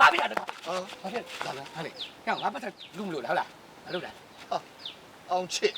ဘာဖြစ်လဲအာဘာဖြစ်လဲလာလာဟာလေဟဲ့ငါပတ်သက်လူမလို့လားဟုတ်လားမလို့လားအောင်ချစ်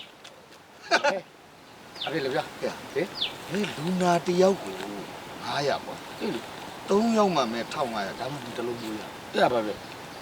ဘာဖြစ်လဲပြောဟဲ့ဟေးမင်းလူနာတစ်ယောက်ကို900ပေါ့အေးလေ3ယောက်မှမဲ့1500ဒါမှမဟုတ်တစ်လုံးမျိုးရအဲ့ဒါဘာဖြစ်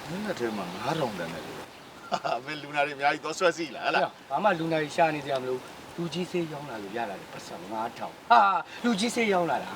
မင်းလက်ထဲမှာ9000တန်းနဲ့လို့ဟာမင်းလူနာတွေအများကြီးသွားဆွဲစီလားဟလားဘာမှလူနိုင်ရှာနေကြမလို့ လူကြီးစေးရောင်းလာလို့ရလာတယ်ပတ်စံ9000ဟာလူကြီးစေးရောင်းလာတာ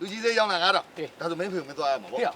လူကြီးစေးရောက်လာ9000ဟေး ဒါဆိုမင်းဖေကိုမင်းသွားရမှာပေါ့ဟေ့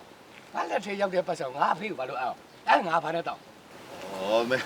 ငါလက်ထဲရောက်တဲ့ပတ်စံငါအဖေကိုဘာလို့အောင်အဲ့ငါဘာနဲ့တောင်းဩမင်း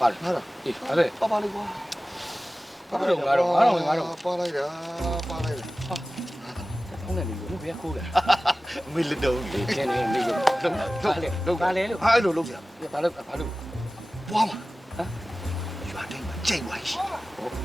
ပါလို့ဟာလားအေးဘာလဲပါပါလေးကွာဘာလို့ငါတော့ငါတော့ငါတော့ ပါလိုက်တာပါလိုက်တာဖုန်းနဲ့နေလို့ဘယ်ခိုးလဲမင်းလက်တုံးလေကျင်းနေနေလို့ဘာလဲဘာလဲလို့ဟာအဲ့လိုလုပ်ကြဘာလို့ဘာလို့ပွားမှာ ဟမ်ရွာတိုင်းမှာကြိတ်ဝိုင်း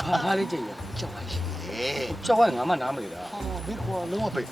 ရှိဟာလေးကြည့်ရကြိတ်ဝိုင်းရှိဟဲ့ကြောက်ရငါမှနားမလဲတာဟာမင်းကွာလုံးဝပိတ်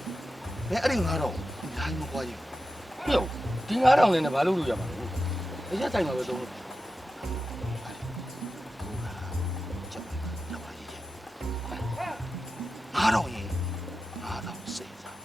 မင်းအဲ့ဒီ9000ဟိုင်းမကွာကြီးပြုတ်ဒီ9000လဲနဲ့ဘာလို့လို့ရမှာလဲအရက်ဆိုင်မှာပဲသုံးလို့ကြိတ်ဝိုင်းကြီး9000ရင်9000စေးစား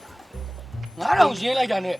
9000ရှင်းလိုက်တာနဲ့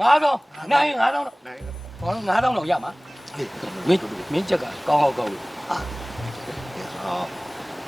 9000နိုင်9000တော့နိုင်ဘာလို့9000တော့ရမှာဟေး မင်းမင်းချက်ကကောင်းကောင်းကောင်းလို့ဟာ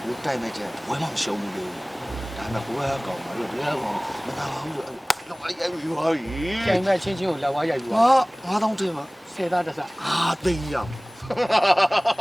လူတိုင်းမဲ့ကျဝဲမရှုံးဘူးလေဒါမဲ့ဟိုကကောင်မလို့ဒီကကောင်မသားပါဘူးလို့လောက်လိုက်ရိုက်ပြီးပါပြီကျိုင်မဲ့ချင်းချင်းကိုလက်ဝါးရိုက်ပြီးဟာ9000တင်ပါဆယ်သားတစ်စအာသိန်းရအောင်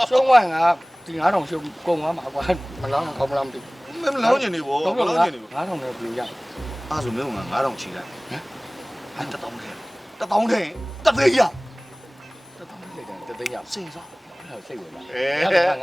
ရှုံးဝငါဒီ9000ရှုံးကုန်သွားမှာကွာမလောင်းကောင်းမလားမသိမင်းလောင်းကျင်နေဗောဘူးမလောင်းကျင်နေဗော9000နဲ့ဘယ်လိုရအဲ့ဆိုမင်းက9000ချီလိုက်ဟမ်အဲ့တထောင်းထဲတထောင်းထဲတသိန်း ရတက်တောင်းလိုက်တယ်တသိန်းရစေစားစိတ်ဝင်ပါအဲ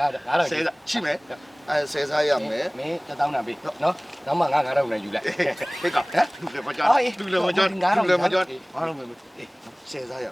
ငါ9000စေစားရှိမယ်အဲစေစားရမယ်မင်းတက်တောင်းတာပြီနော်နောက်မှငါ9000နဲ့ယူလိုက်ဟေးကလူလည်းမကြောက်လူလည်းမကြောက်လူလည်းမကြောက်အားလုံးမင်းစေစားရ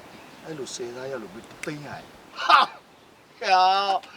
အဲ့လိုစေစားရလို့သိန်းရဟာဟာ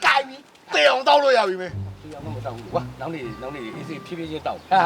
ကိုင်ပြီတေအောင်တောက်လို့ရပြီမင်းဒီအောင်တော့မတောက်ဘူးကွာနောက်နေ့နောက်နေ့အေးစေးဖြည်းဖြည်းချင်းတောက်ဟာဟာ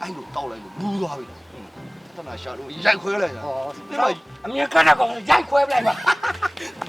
အဲ့လိုတောက်လိုက်လို့ဘူးသွားပြီ တနာရှာလို့ရိုက်ခွဲလိုက်တာဟောအမြင်ကတဲ့ကောင်ရိုက်ခွဲပလိုက်ပါ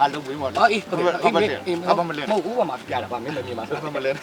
အလုံးဝင်းပါအော်အေးဟုတ်ပြီအမလေးအမလေးမဟုတ်ဥပမာပြတာပါမင်းမမြင်ပါဥပမာလဲဥ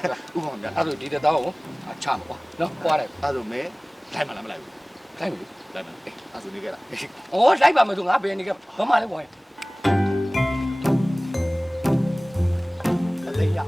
ပမာပြအဲ့လိုဒီတသောကိုအချမှာကွာနော်ပွားတယ်အဲ့ဆိုမဲလိုက်မလားမလိုက်ဘူးခိုင်းပြီလိုက်မအဲ့ဆိုနေကြတာ။အော်လိုက်ပါမယ်သူငါဘယ်နေကဘာမှလည်းဝင်။အလေးရ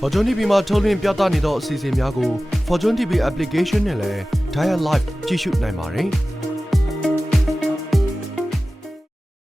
Fortune TV မှာထုတ်လွှင့်ပြသနေသောအစီအစဉ်များကို Fortune TV application နဲ့လည်း Dial Live ကြည့်ရှုနိုင်ပါတယ်။